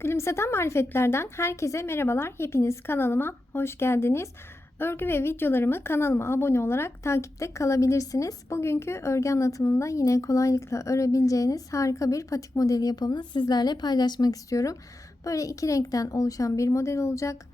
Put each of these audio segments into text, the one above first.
Gülümseten marifetlerden herkese merhabalar. Hepiniz kanalıma hoş geldiniz. Örgü ve videolarımı kanalıma abone olarak takipte kalabilirsiniz. Bugünkü örgü anlatımında yine kolaylıkla örebileceğiniz harika bir patik modeli yapımını sizlerle paylaşmak istiyorum. Böyle iki renkten oluşan bir model olacak.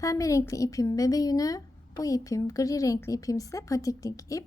Pembe renkli ipim bebe yünü, bu ipim gri renkli ipim ise patiklik ip.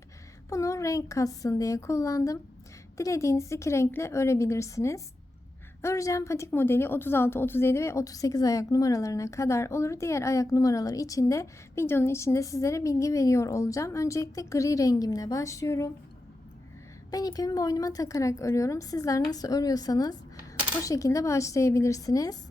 Bunu renk katsın diye kullandım. Dilediğiniz iki renkle örebilirsiniz. Öreceğim patik modeli 36, 37 ve 38 ayak numaralarına kadar olur. Diğer ayak numaraları için de videonun içinde sizlere bilgi veriyor olacağım. Öncelikle gri rengimle başlıyorum. Ben ipimi boynuma takarak örüyorum. Sizler nasıl örüyorsanız o şekilde başlayabilirsiniz.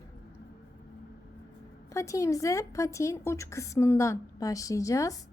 Patiğimize patiğin uç kısmından başlayacağız.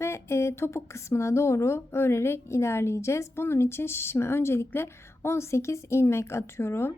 Ve e, topuk kısmına doğru örerek ilerleyeceğiz. Bunun için şişime öncelikle 18 ilmek atıyorum.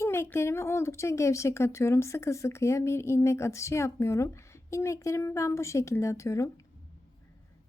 İlmeklerimi oldukça gevşek atıyorum. Sıkı sıkıya bir ilmek atışı yapmıyorum. İlmeklerimi ben bu şekilde atıyorum.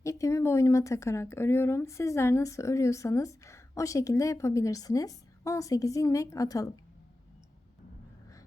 İpimi boynuma takarak örüyorum. Sizler nasıl örüyorsanız o şekilde yapabilirsiniz. 18 ilmek atalım.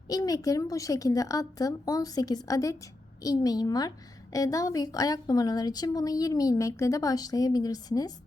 İlmeklerimi bu şekilde attım. 18 adet ilmeğim var. Ee, daha büyük ayak numaraları için bunu 20 ilmekle de başlayabilirsiniz.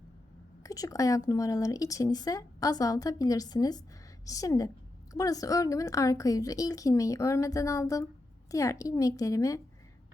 Küçük ayak numaraları için ise azaltabilirsiniz. Şimdi Burası örgümün arka yüzü. İlk ilmeği örmeden aldım. Diğer ilmeklerimi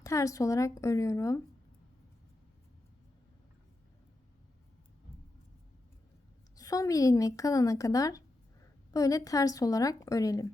ters olarak örüyorum. Son bir ilmek kalana kadar böyle ters olarak örelim.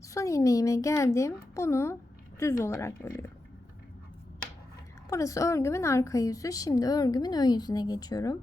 Son ilmeğime geldim. Bunu düz olarak örüyorum. Burası örgümün arka yüzü. Şimdi örgümün ön yüzüne geçiyorum.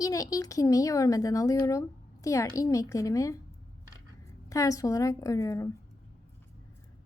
Yine ilk ilmeği örmeden alıyorum. Diğer ilmeklerimi ters olarak örüyorum.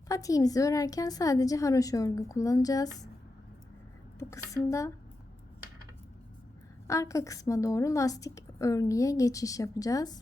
Patiğimizi örerken sadece haroşa örgü kullanacağız. Bu kısımda arka kısma doğru lastik örgüye geçiş yapacağız.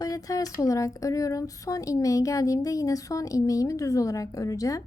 Böyle ters olarak örüyorum. Son ilmeğe geldiğimde yine son ilmeğimi düz olarak öreceğim.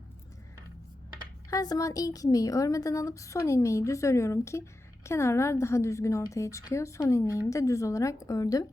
Her zaman ilk ilmeği örmeden alıp son ilmeği düz örüyorum ki Kenarlar daha düzgün ortaya çıkıyor. Son ilmeğimi de düz olarak ördüm.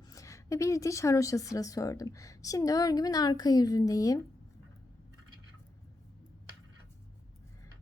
Ve bir diş haroşa sırası ördüm. Şimdi örgümün arka yüzündeyim.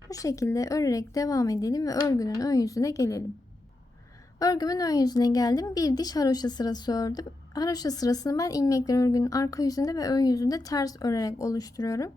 Bu şekilde örerek devam edelim ve örgünün ön yüzüne gelelim. Örgümün ön yüzüne geldim. Bir diş haroşa sırası ördüm. Haroşa sırasını ben ilmekler örgünün arka yüzünde ve ön yüzünde ters örerek oluşturuyorum.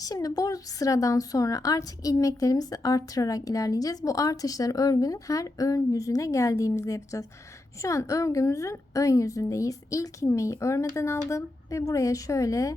Şimdi bu sıradan sonra artık ilmeklerimizi arttırarak ilerleyeceğiz. Bu artışları örgünün her ön yüzüne geldiğimizde yapacağız. Şu an örgümüzün ön yüzündeyiz. İlk ilmeği örmeden aldım ve buraya şöyle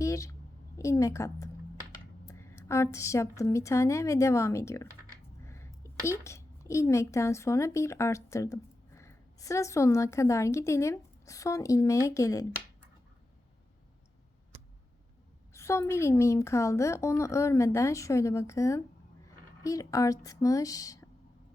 bir ilmek attım. Artış yaptım bir tane ve devam ediyorum. İlk ilmekten sonra bir arttırdım. Sıra sonuna kadar gidelim. Son ilmeğe gelelim. Son bir ilmeğim kaldı. Onu örmeden şöyle bakın. Bir artmış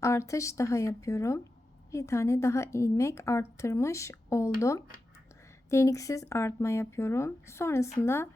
artış daha yapıyorum. Bir tane daha ilmek arttırmış oldum. Deliksiz artma yapıyorum. Sonrasında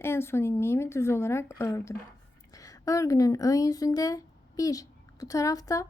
en son ilmeğimi düz olarak ördüm. Örgünün ön yüzünde bir bu tarafta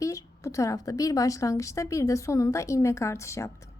bir bu tarafta bir başlangıçta bir de sonunda ilmek artış yaptım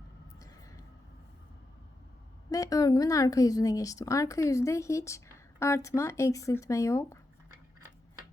ve örgümün arka yüzüne geçtim. Arka yüzde hiç artma, eksiltme yok.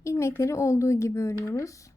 İlmekleri olduğu gibi örüyoruz.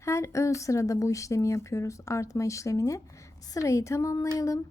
Her ön sırada bu işlemi yapıyoruz. Artma işlemini. Sırayı tamamlayalım.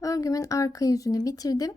Örgümün arka yüzünü bitirdim.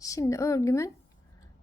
Şimdi örgümün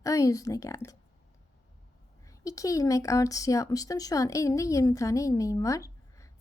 ön yüzüne geldim. 2 ilmek artışı yapmıştım. Şu an elimde 20 tane ilmeğim var.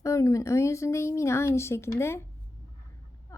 Örgümün ön yüzündeyim. Yine aynı şekilde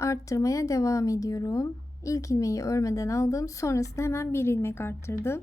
arttırmaya devam ediyorum. İlk ilmeği örmeden aldım. Sonrasında hemen bir ilmek arttırdım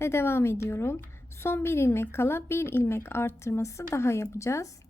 ve devam ediyorum. Son bir ilmek kala bir ilmek arttırması daha yapacağız.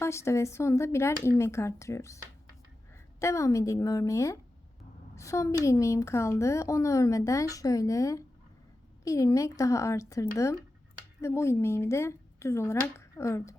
Başta ve sonda birer ilmek arttırıyoruz. Devam edelim örmeye. Son bir ilmeğim kaldı. Onu örmeden şöyle bir ilmek daha arttırdım ve bu ilmeğimi de düz olarak ördüm.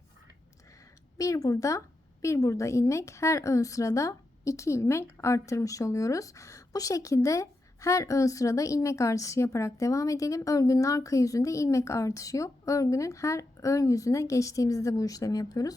Bir burada, bir burada ilmek her ön sırada 2 ilmek arttırmış oluyoruz. Bu şekilde her ön sırada ilmek artışı yaparak devam edelim. Örgünün arka yüzünde ilmek artışı yok. Örgünün her ön yüzüne geçtiğimizde bu işlemi yapıyoruz.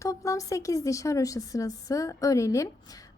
Toplam 8 diş haroşa sırası örelim.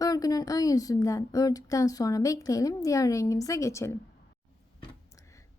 Örgünün ön yüzünden ördükten sonra bekleyelim. Diğer rengimize geçelim.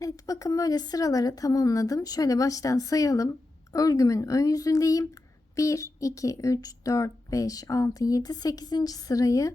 Evet bakın böyle sıraları tamamladım. Şöyle baştan sayalım. Örgümün ön yüzündeyim. 1, 2, 3, 4, 5, 6, 7, 8. sırayı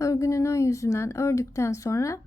örgünün ön yüzünden ördükten sonra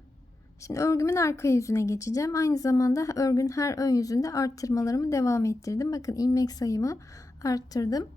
şimdi örgümün arka yüzüne geçeceğim. Aynı zamanda örgün her ön yüzünde arttırmalarımı devam ettirdim. Bakın ilmek sayımı arttırdım.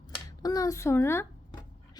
Bundan sonra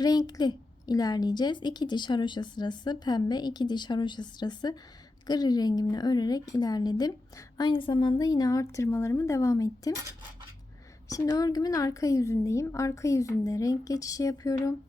renkli ilerleyeceğiz. 2 diş haroşa sırası pembe, 2 diş haroşa sırası gri rengimle örerek ilerledim. Aynı zamanda yine arttırmalarımı devam ettim. Şimdi örgümün arka yüzündeyim. Arka yüzünde renk geçişi yapıyorum.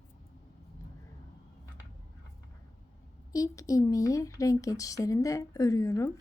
İlk ilmeği renk geçişlerinde örüyorum.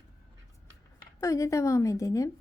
Böyle devam edelim.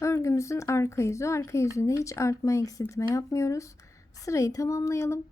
Örgümüzün arka yüzü. Arka yüzünde hiç artma eksiltme yapmıyoruz. Sırayı tamamlayalım.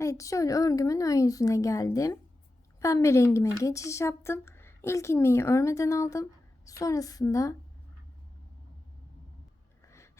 Evet şöyle örgümün ön yüzüne geldim. Pembe rengime geçiş yaptım. İlk ilmeği örmeden aldım. Sonrasında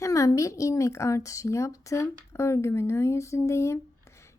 hemen bir ilmek artışı yaptım. Örgümün ön yüzündeyim.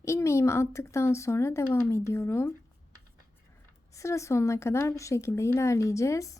İlmeğimi attıktan sonra devam ediyorum. Sıra sonuna kadar bu şekilde ilerleyeceğiz.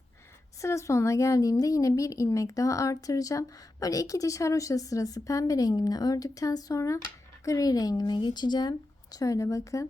Sıra sonuna geldiğimde yine bir ilmek daha artıracağım. Böyle iki diş haroşa sırası pembe rengimle ördükten sonra gri rengime geçeceğim. Şöyle bakın.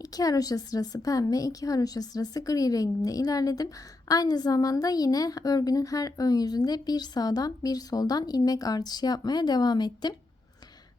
2 haroşa sırası pembe, 2 haroşa sırası gri renginde ilerledim. Aynı zamanda yine örgünün her ön yüzünde bir sağdan bir soldan ilmek artışı yapmaya devam ettim.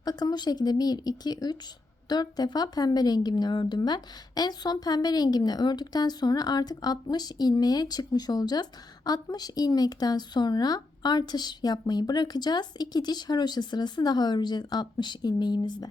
Bakın bu şekilde 1, 2, 3, 4 defa pembe rengimle ördüm ben. En son pembe rengimle ördükten sonra artık 60 ilmeğe çıkmış olacağız. 60 ilmekten sonra artış yapmayı bırakacağız. 2 diş haroşa sırası daha öreceğiz 60 ilmeğimizde.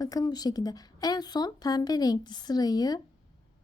Bakın bu şekilde. En son pembe renkli sırayı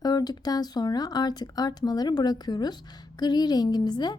ördükten sonra artık artmaları bırakıyoruz. Gri rengimize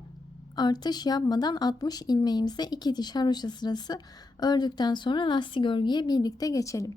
artış yapmadan 60 ilmeğimize 2 diş haroşa sırası ördükten sonra lastik örgüye birlikte geçelim.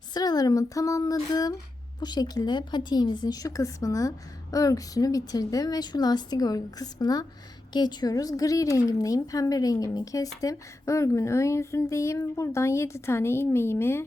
Sıralarımı tamamladım. Bu şekilde patiğimizin şu kısmını örgüsünü bitirdim ve şu lastik örgü kısmına geçiyoruz. Gri rengimdeyim. Pembe rengimi kestim. Örgümün ön yüzündeyim. Buradan 7 tane ilmeğimi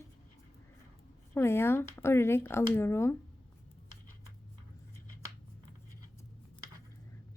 buraya örerek alıyorum.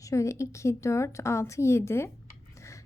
Şöyle 2, 4, 6, 7.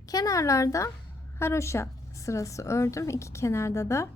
Kenarlarda haroşa sırası ördüm. İki kenarda da.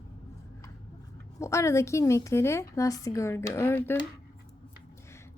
Bu aradaki ilmekleri lastik örgü ördüm.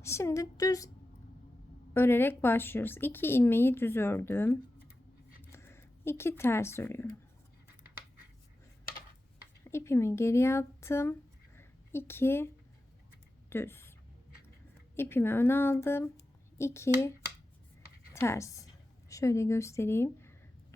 Şimdi düz örerek başlıyoruz. 2 ilmeği düz ördüm. 2 ters örüyorum. İpimi geriye attım. 2 düz. İpimi öne aldım. 2 ters. Şöyle göstereyim.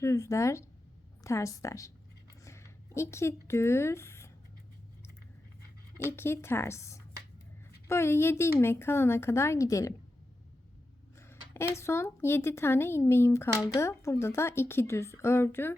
Düzler, tersler. 2 düz, 2 ters. Böyle 7 ilmek kalana kadar gidelim. En son 7 tane ilmeğim kaldı. Burada da 2 düz ördüm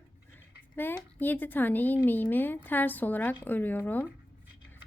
ve 7 tane ilmeğimi ters olarak örüyorum.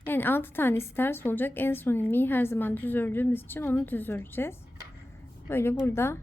Yani 6 tanesi ters olacak. En son ilmeği her zaman düz ördüğümüz için onu düz öreceğiz. Böyle burada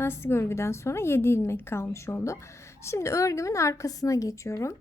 lastik örgüden sonra 7 ilmek kalmış oldu. Şimdi örgümün arkasına geçiyorum.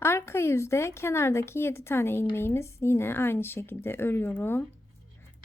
Arka yüzde kenardaki 7 tane ilmeğimiz yine aynı şekilde örüyorum.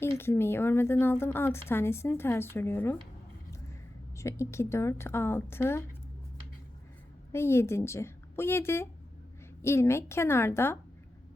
İlk ilmeği örmeden aldım. 6 tanesini ters örüyorum. Şu 2 4 6 ve 7. Bu 7 ilmek kenarda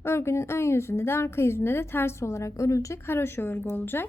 örgünün ön yüzünde de arka yüzünde de ters olarak örülecek haroşa örgü olacak.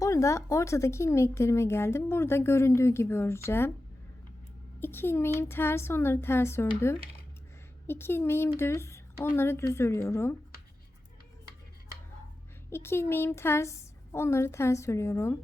Burada ortadaki ilmeklerime geldim. Burada göründüğü gibi öreceğim. 2 ilmeğim ters, onları ters ördüm. 2 ilmeğim düz, onları düz örüyorum. 2 ilmeğim ters, onları ters örüyorum.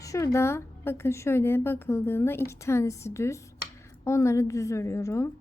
Şurada bakın şöyle bakıldığında iki tanesi düz. Onları düz örüyorum.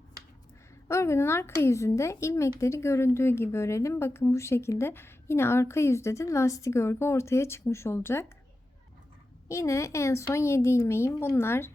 Örgünün arka yüzünde ilmekleri göründüğü gibi örelim. Bakın bu şekilde yine arka yüzde de lastik örgü ortaya çıkmış olacak. Yine en son 7 ilmeğim bunlar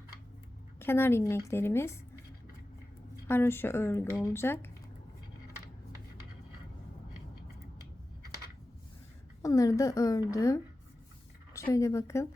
kenar ilmeklerimiz haroşa örgü olacak. Bunları da ördüm. Şöyle bakın.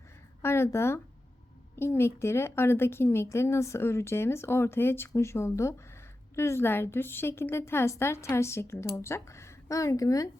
Arada ilmekleri aradaki ilmekleri nasıl öreceğimiz ortaya çıkmış oldu. Düzler düz şekilde tersler ters şekilde olacak. Örgümün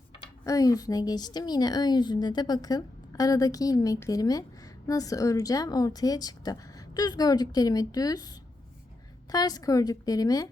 ön yüzüne geçtim. Yine ön yüzünde de bakın aradaki ilmeklerimi nasıl öreceğim ortaya çıktı. Düz gördüklerimi düz, ters gördüklerimi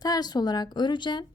ters olarak öreceğim.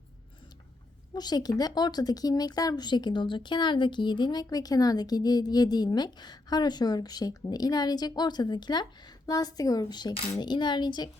Bu şekilde ortadaki ilmekler bu şekilde olacak. Kenardaki 7 ilmek ve kenardaki 7 ilmek haroşa örgü şeklinde ilerleyecek. Ortadakiler lastik örgü şeklinde ilerleyecek.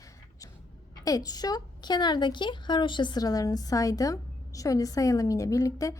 Evet şu kenardaki haroşa sıralarını saydım. Şöyle sayalım yine birlikte.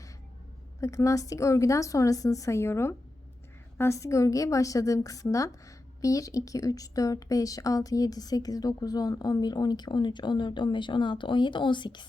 Bakın lastik örgüden sonrasını sayıyorum. Lastik örgüye başladığım kısımdan 1, 2, 3, 4, 5, 6, 7, 8, 9, 10, 11, 12, 13, 14, 15, 16, 17, 18.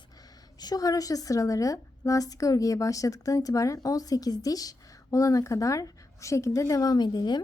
Şu haroşa sıraları lastik örgüye başladıktan itibaren 18 diş olana kadar bu şekilde devam edelim.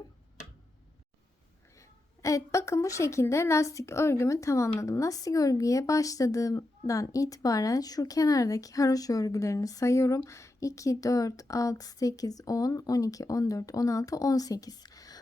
Evet bakın bu şekilde lastik örgümü tamamladım. Lastik örgüye başladığımdan itibaren şu kenardaki haroşa örgülerini sayıyorum. 2, 4, 6, 8, 10, 12, 14, 16, 18.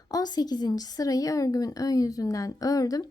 18. sırayı örgümün ön yüzünden ördüm.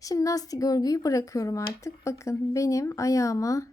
Şimdi lastik örgüyü bırakıyorum artık. Bakın benim ayağıma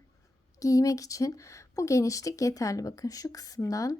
giymek için bu genişlik yeterli. Bakın şu kısımdan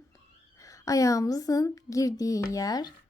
ayağımızın girdiği yer.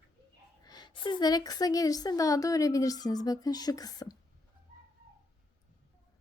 Sizlere kısa gelirse daha da örebilirsiniz. Bakın şu kısım.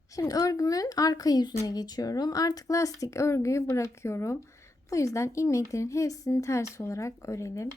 Şimdi örgümün arka yüzüne geçiyorum. Artık lastik örgüyü bırakıyorum. Bu yüzden ilmeklerin hepsini ters olarak örelim.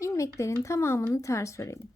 ilmeklerin tamamını ters örelim.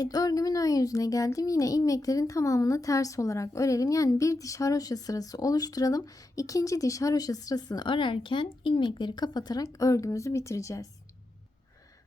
Evet örgümün ön yüzüne geldim. Yine ilmeklerin tamamını ters olarak örelim. Yani bir diş haroşa sırası oluşturalım. İkinci diş haroşa sırasını örerken ilmekleri kapatarak örgümüzü bitireceğiz.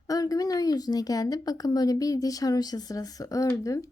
Örgümün ön yüzüne geldim. Bakın böyle bir diş haroşa sırası ördüm.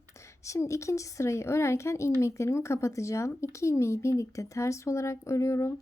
Şimdi ikinci sırayı örerken ilmeklerimi kapatacağım. İki ilmeği birlikte ters olarak örüyorum.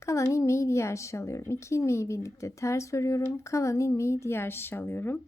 Kalan ilmeği diğer şişe alıyorum. 2 ilmeği birlikte ters örüyorum. Kalan ilmeği diğer şişe alıyorum.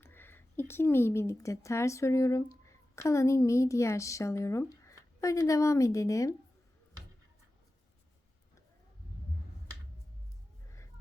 2 ilmeği birlikte ters örüyorum. Kalan ilmeği diğer şişe alıyorum. Böyle devam edelim.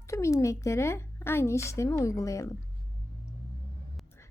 Tüm ilmeklere aynı işlemi uygulayalım.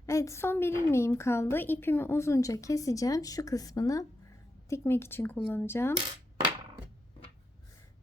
Evet son bir ilmeğim kaldı. İpimi uzunca keseceğim. Şu kısmını dikmek için kullanacağım.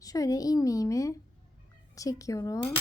Şöyle ilmeğimi çekiyorum.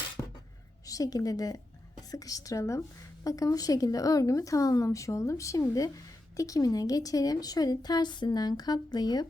Şu şekilde de sıkıştıralım. Bakın bu şekilde örgümü tamamlamış oldum. Şimdi dikimine geçelim. Şöyle tersinden katlayıp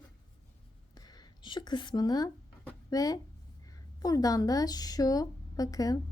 şu kısmını ve buradan da şu bakın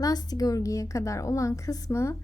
lastik örgüye kadar olan kısmı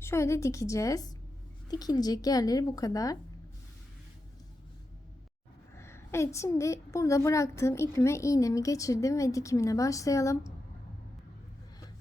şöyle dikeceğiz. Dikilecek yerleri bu kadar. Evet şimdi burada bıraktığım ipime iğnemi geçirdim ve dikimine başlayalım.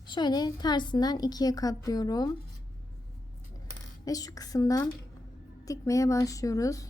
Şöyle tersinden ikiye katlıyorum. Ve şu kısımdan dikmeye başlıyoruz.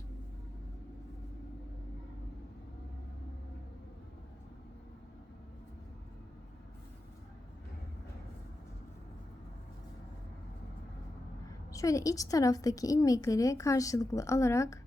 Şöyle iç taraftaki ilmekleri karşılıklı alarak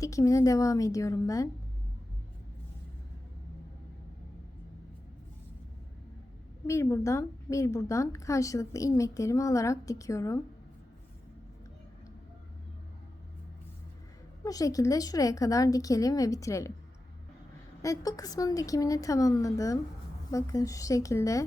dikimine devam ediyorum ben. Bir buradan bir buradan karşılıklı ilmeklerimi alarak dikiyorum. Bu şekilde şuraya kadar dikelim ve bitirelim. Evet bu kısmın dikimini tamamladım. Bakın şu şekilde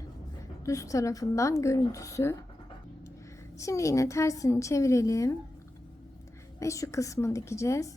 düz tarafından görüntüsü. Şimdi yine tersini çevirelim. Ve şu kısmı dikeceğiz.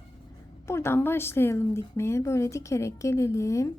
Buradan başlayalım dikmeye. Böyle dikerek gelelim.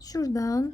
Şuradan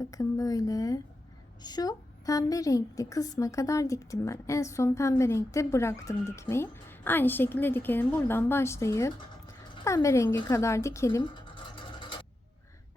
bakın böyle şu pembe renkli kısma kadar diktim ben. En son pembe renkte bıraktım dikmeyi. Aynı şekilde dikelim. Buradan başlayıp pembe renge kadar dikelim.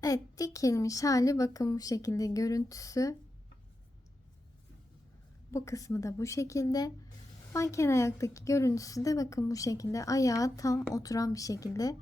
Evet dikilmiş hali bakın bu şekilde görüntüsü. Bu kısmı da bu şekilde. Manken ayaktaki görüntüsü de bakın bu şekilde. Ayağı tam oturan bir şekilde.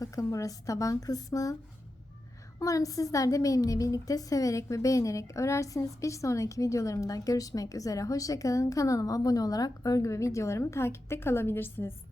Bakın burası taban kısmı. Umarım sizler de benimle birlikte severek ve beğenerek örersiniz. Bir sonraki videolarımda görüşmek üzere. Hoşçakalın. Kanalıma abone olarak örgü ve videolarımı takipte kalabilirsiniz.